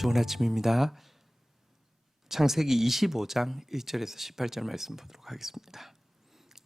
좋은 아침입니다. 창세기 25장 1절에서 18절 말씀 보도록 하겠습니다.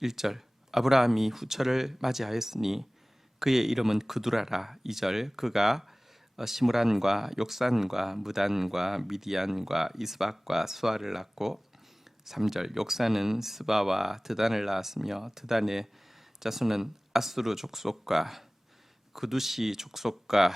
1절 아브라함이 후처를 맞이하였으니 그의 이름은 그두라라. 2절 그가 시므란과 욕산과 무단과 미디안과 이스박과 수아를 낳고 3절 욕산은 스바와 드단을 낳았으며 드단의 자손은 아수르 족속과 그두시 족속과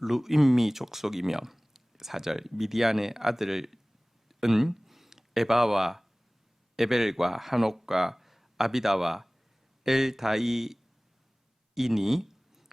루임미 족속이며 4절 미디안의 아들은 에바와 에벨과 한옥과 아비다와 엘다이이니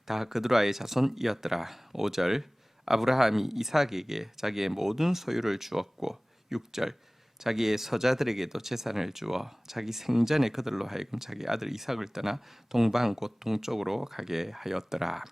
다 그드라의 자손이었더라. 5절 아브라함이 이삭에게 자기의 모든 소유를 주었고 6절 자기의 서자들에게도 재산을 주어 자기 생전에 그들로 하여금 자기 아들 이삭을 떠나 동방 곧 동쪽으로 가게 하였더라.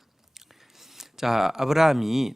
자 아브라함이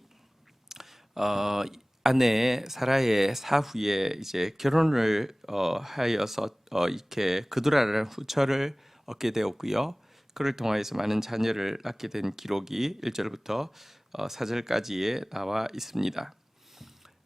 어, 아내 사라의 사후에 이제 결혼을 어, 하여서 어, 이렇게 그두라라는 후처를 얻게 되었고요. 그를 통하여서 많은 자녀를 낳게 된 기록이 1절부터 어, 4절까지에 나와 있습니다.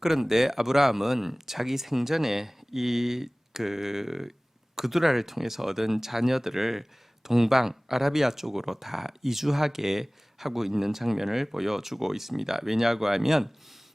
그런데 아브라함은 자기 생전에 이 그 그두라를 통해서 얻은 자녀들을 동방 아라비아 쪽으로 다 이주하게 하고 있는 장면을 보여주고 있습니다. 왜냐고 하면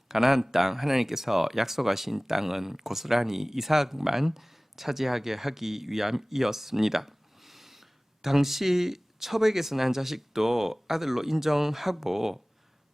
가나안 땅 하나님께서 약속하신 땅은 고스란히 이삭만 차지하게 하기 위함이었습니다. 당시 첩에게서 난 자식도 아들로 인정하고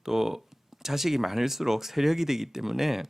또 자식이 많을수록 세력이 되기 때문에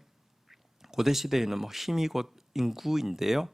고대 시대에는 뭐 힘이 곧 인구인데요.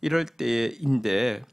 이럴 때인데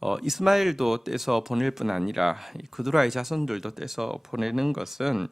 어, 이스마엘도 떼서 보낼 뿐 아니라 그두라의 자손들도 떼서 보내는 것은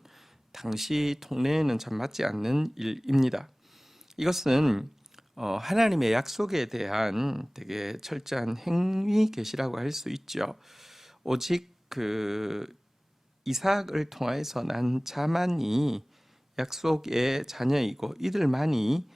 당시 통례에는 참 맞지 않는 일입니다. 이것은 어, 하나님의 약속에 대한 되게 철저한 행위 계시라고 할 수 있죠. 오직 그 이삭을 통하여서 난 자만이 약속의 자녀이고 이들만이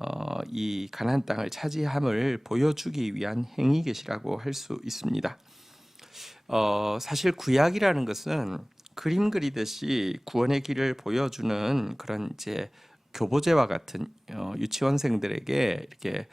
어, 이 가나안 땅을 차지함을 보여주기 위한 행위 계시라고 할 수 있습니다. 어, 사실 구약이라는 것은 그림 그리듯이 구원의 길을 보여주는 그런 이제 교보제와 같은 어, 유치원생들에게 이렇게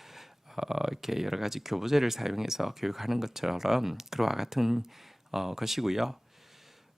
어, 이렇게 여러 가지 교보제를 사용해서 교육하는 것처럼 그와 같은 어, 것이고요.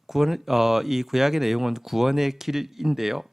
구원 어, 이 구약의 내용은 구원의 길인데요.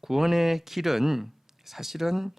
구원의 길은 사실은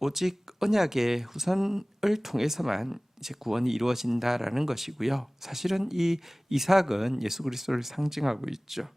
오직 언약의 후손을 통해서만 이제 구원이 이루어진다라는 것이고요. 사실은 이 이삭은 예수 그리스도를 상징하고 있죠.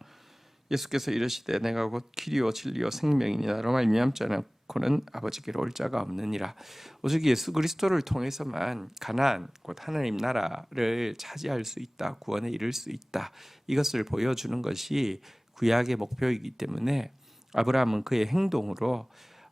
예수께서 이르시되 내가 곧 길이요 진리요 생명이니 나로 말미암지 않고는 아버지께로 올 자가 없느니라. 오직 예수 그리스도를 통해서만 가나안 곧 하나님 나라를 차지할 수 있다. 구원에 이를 수 있다. 이것을 보여주는 것이 구약의 목표이기 때문에 아브라함은 그의 행동으로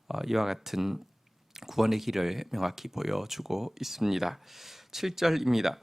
어, 이와 같은 구원의 길을 명확히 보여주고 있습니다. 7절입니다.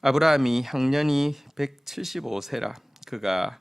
아브라함이 향년이 175세라 그가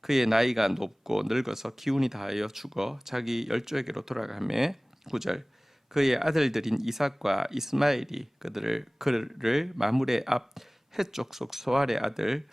그의 나이가 높고 늙어서 기운이 다하여 죽어 자기 열조에게로 돌아가매 9절 그의 아들들인 이삭과 이스마엘이 그들을 그를 마물의 앞 해쪽 속 소알의 아들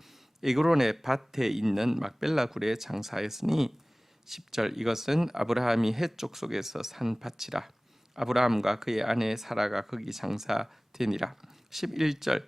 에그론의 밭에 있는 막벨라 굴에 장사했으니 10절 이것은 아브라함이 해쪽 속에서 산 밭이라 아브라함과 그의 아내 사라가 거기 장사되니라. 11절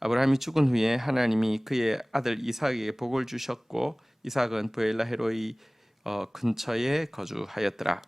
아브라함이 죽은 후에 하나님이 그의 아들 이삭에게 복을 주셨고 이삭은 부엘라 헤로이 어, 근처에 거주하였더라.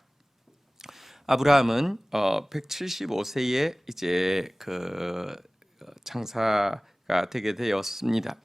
아브라함은 어, 175세에 이제 그 어, 장사가 되게 되었습니다.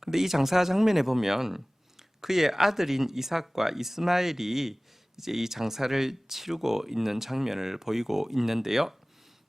근데 이 장사 장면에 보면 그의 아들인 이삭과 이스마엘이 이제 이 장사를 치르고 있는 장면을 보이고 있는데요.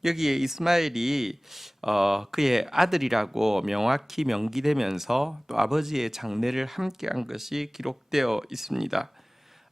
여기에 이스마엘이 어, 그의 아들이라고 명확히 명기되면서 또 아버지의 장례를 함께한 것이 기록되어 있습니다.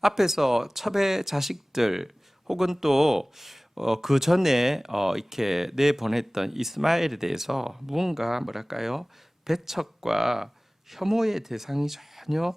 앞에서 첩의 자식들 혹은 또그 어, 전에 어, 이렇게 내 보냈던 이스마엘에 대해서 무언가 뭐랄까요 배척과 혐오의 대상이 전혀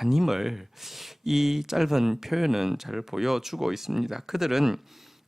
아님을 이 짧은 표현은 잘 보여주고 있습니다. 그들은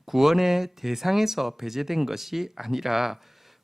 구원의 대상에서 배제된 것이 아니라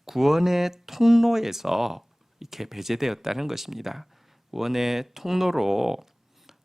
구원의 통로에서 이렇게 배제되었다는 것입니다. 구원의 통로로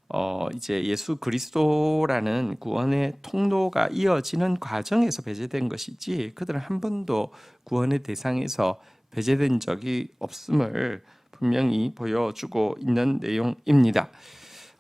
어 이제 예수 그리스도라는 구원의 통로가 이어지는 과정에서 배제된 것이지 그들은 한 번도 구원의 대상에서 배제된 적이 없음을 분명히 보여주고 있는 내용입니다.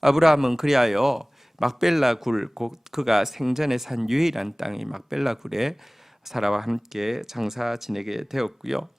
아브라함은 그리하여 막벨라 굴, 곧 그가 생전에 산 유일한 땅이 막벨라 굴에 사라와 함께 장사 지내게 되었고요.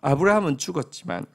아브라함은 죽었지만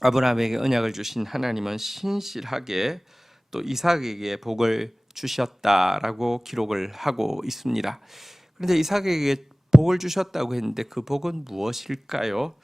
아브라함에게 언약을 주신 하나님은 신실하게 또 이삭에게 복을 주셨다라고 기록을 하고 있습니다. 그런데 이삭에게 복을 주셨다고 했는데 그 복은 무엇일까요?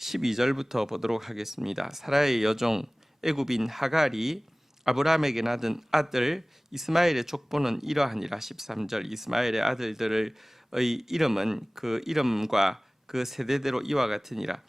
12절부터 보도록 하겠습니다. 사라의 여종 애굽인 하갈이 아브라함에게 낳은 아들 이스마엘의 족보는 이러하니라. 13절 이스마엘의 아들들의 이름은 그 이름과 그 세대대로 이와 같으니라.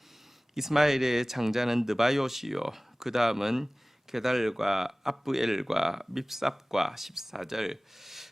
이스마엘의 장자는 느바요시요. 그 다음은 게달과 압부엘과 밉삽과 14절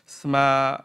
스마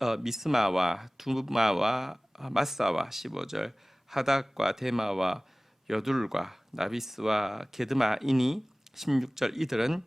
어, 미스마와 두마와 마사와 15절 하닥과 데마와 여둘과 나비스와 게드마이니 16절 이들은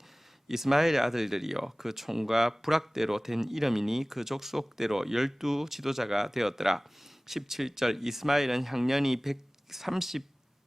이스마엘의 아들들이요 그 총과 부락대로 된 이름이니 그 족속대로 열두 지도자가 되었더라. 17절 이스마엘은 향년이 130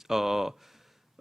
어,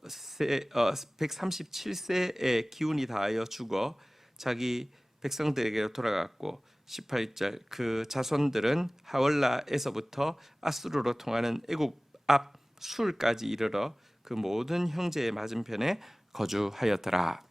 세, 어, 137세의 기운이 다하여 죽어 자기 백성들에게로 돌아갔고 18절 그 자손들은 하월라에서부터 아수르로 통하는 애굽 앞 술까지 이르러 그 모든 형제의 맞은편에 거주하였더라.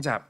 자,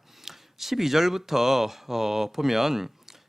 12절부터 어, 보면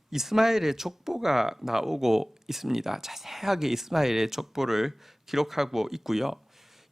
이스마엘의 족보가 나오고 있습니다. 자세하게 이스마엘의 족보를 기록하고 있고요.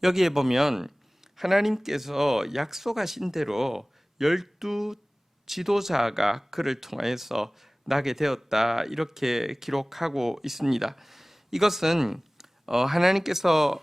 여기에 보면 하나님께서 약속하신 대로 열두 지도자가 그를 통하여서 나게 되었다 이렇게 기록하고 있습니다. 이것은 어, 하나님께서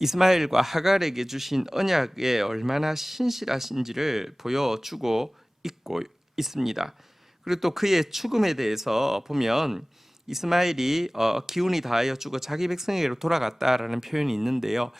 이스마엘과 하갈에게 주신 언약에 얼마나 신실하신지를 보여주고 있고 있습니다. 그리고 또 그의 죽음에 대해서 보면 이스마엘이 어, 기운이 다하여 죽어 자기 백성에게로 돌아갔다라는 표현이 있는데요.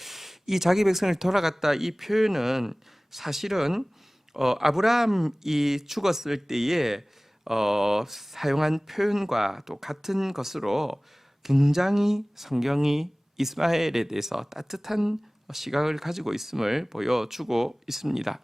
이 자기 백성을 돌아갔다 이 표현은 사실은 어, 아브라함이 죽었을 때에 어, 사용한 표현과 또 같은 것으로 굉장히 성경이 이스마엘에 대해서 따뜻한 시각을 가지고 있음을 보여주고 있습니다.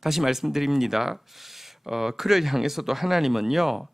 다시 말씀드립니다. 어, 그를 향해서도 하나님은요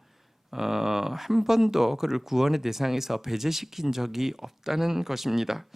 어, 한 번도 그를 구원의 대상에서 배제시킨 적이 없다는 것입니다.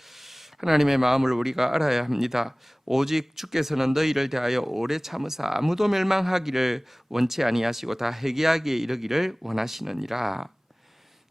하나님의 마음을 우리가 알아야 합니다. 오직 주께서는 너희를 대하여 오래 참으사 아무도 멸망하기를 원치 아니하시고 다 회개하기에 이르기를 원하시느니라.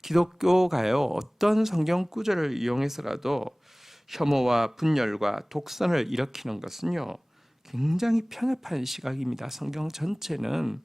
기독교가요 어떤 성경 구절을 이용해서라도 혐오와 분열과 독선을 일으키는 것은요 굉장히 편협한 시각입니다. 성경 전체는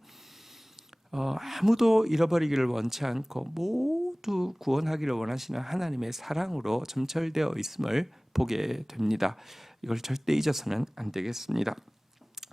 어, 아무도 잃어버리기를 원치 않고 모두 구원하기를 원하시는 하나님의 사랑으로 점철되어 있음을 보게 됩니다. 이걸 절대 잊어서는 안 되겠습니다.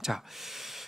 자,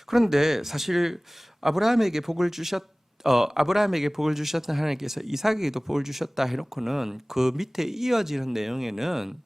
그런데 사실 아브라함에게 복을 주셨 어, 아브라함에게 복을 주셨던 하나님께서 이삭에게도 복을 주셨다 해놓고는 그 밑에 이어지는 내용에는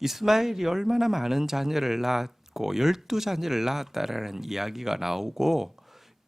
이스마엘이 얼마나 많은 자녀를 낳았고 열두 자녀를 낳았다라는 이야기가 나오고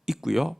있고요.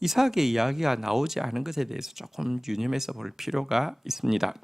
이삭의 이야기가 나오지 않은 것에 대해서 조금 유념해서 볼 필요가 있습니다.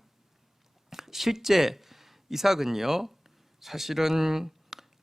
실제 이삭은요, 사실은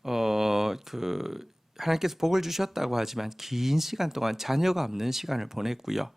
어 그 하나님께서 복을 주셨다고 하지만 긴 시간 동안 자녀가 없는 시간을 보냈고요.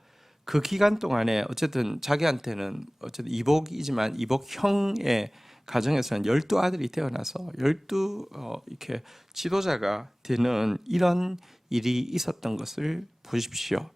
그 기간 동안에 어쨌든 자기한테는 어쨌든 이복이지만 이복형의 가정에서는 열두 아들이 태어나서 열두 어, 이렇게 지도자가 되는 이런 일이 있었던 것을 보십시오.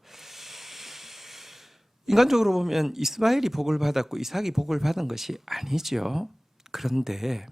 인간적으로 보면 이스마엘이 복을 받았고 이삭이 복을 받은 것이 아니죠. 그런데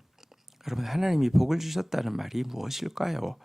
여러분 하나님이 복을 주셨다는 말이 무엇일까요?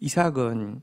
이삭은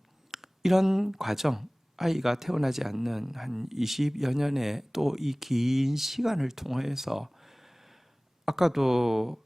이런 과정 아이가 태어나지 않는 한 20여 년의 또 이 긴 시간을 통해서 아까도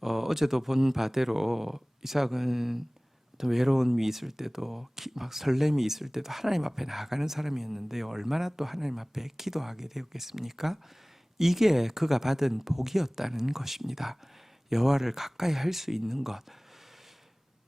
어, 제도본 바대로 이삭은 어떤 외로움이 있을 때도 막 설렘이 있을 때도 하나님 앞에 나가는 사람이었는데 얼마나 또 하나님 앞에 기도하게 되었겠습니까? 이게 그가 받은 복이었다는 것입니다. 여호와를 가까이 할 수 있는 것.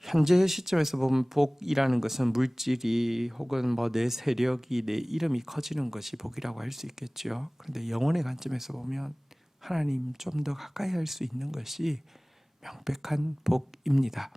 현재 시점에서 보면 복이라는 것은 물질이 혹은 뭐 내 세력이 내 이름이 커지는 것이 복이라고 할 수 있겠죠. 그런데 영혼의 관점에서 보면 하나님 좀 더 가까이 할 수 있는 것이 명백한 복입니다.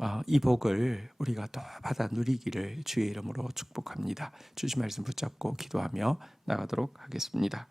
어, 이 복을 우리가 더 받아 누리기를 주의 이름으로 축복합니다. 주신 말씀 붙잡고 기도하며 나가도록 하겠습니다.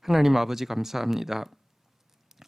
하나님 아버지 감사합니다.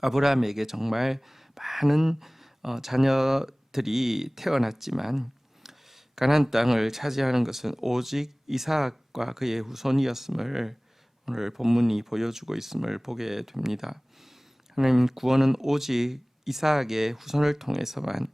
아브라함에게 정말 많은 어, 자녀 들이 태어났지만 가나안 땅을 차지하는 것은 오직 이삭과 그의 후손이었음을 오늘 본문이 보여주고 있음을 보게 됩니다. 하나님 구원은 오직 이삭의 후손을 통해서만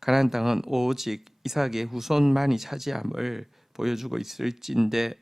가나안 땅은 오직 이삭의 후손만이 차지함을 보여주고 있을진데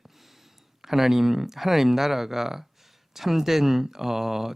하나님 하나님 나라가 참된 어,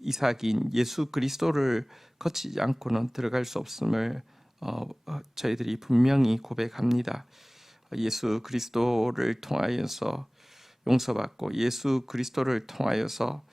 이삭인 예수 그리스도를 거치지 않고는 들어갈 수 없음을 어, 어, 저희들이 분명히 고백합니다. 예수 그리스도를 통하여서 용서받고 예수 그리스도를 통하여서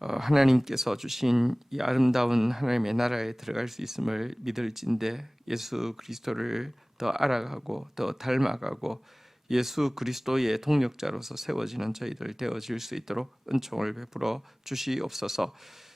어, 하나님께서 주신 이 아름다운 하나님의 나라에 들어갈 수 있음을 믿을진데 예수 그리스도를 더 알아가고 더 닮아가고 예수 그리스도의 동력자로서 세워지는 저희들 되어질 수 있도록 은총을 베풀어 주시옵소서.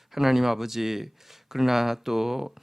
하나님 아버지 그러나 또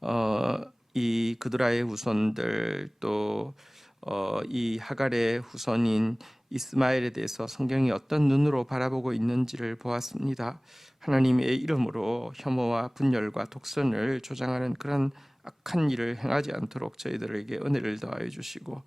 어, 이 그드라의 후손들 또 어, 이 하갈의 후손인 이스마엘에 대해서 성경이 어떤 눈으로 바라보고 있는지를 보았습니다. 하나님의 이름으로 혐오와 분열과 독선을 조장하는 그런 악한 일을 행하지 않도록 저희들에게 은혜를 더하여 주시고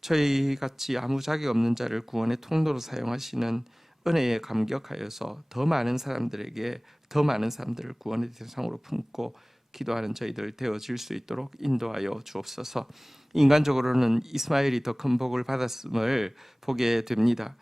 저희 같이 아무 자격 없는 자를 구원의 통로로 사용하시는 은혜에 감격하여서 더 많은 사람들에게 더 많은 사람들을 구원의 대상으로 품고 기도하는 저희들 되어질 수 있도록 인도하여 주옵소서. 인간적으로는 이스마엘이 더 큰 복을 받았음을 보게 됩니다.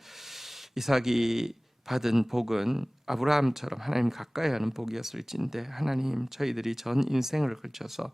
이삭이 받은 복은 아브라함처럼 하나님 가까이 하는 복이었을진데 하나님 저희들이 전 인생을 걸쳐서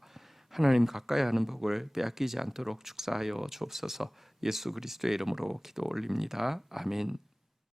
하나님 가까이 하는 복을 빼앗기지 않도록 축사하여 주옵소서. 예수 그리스도의 이름으로 기도 올립니다. 아멘.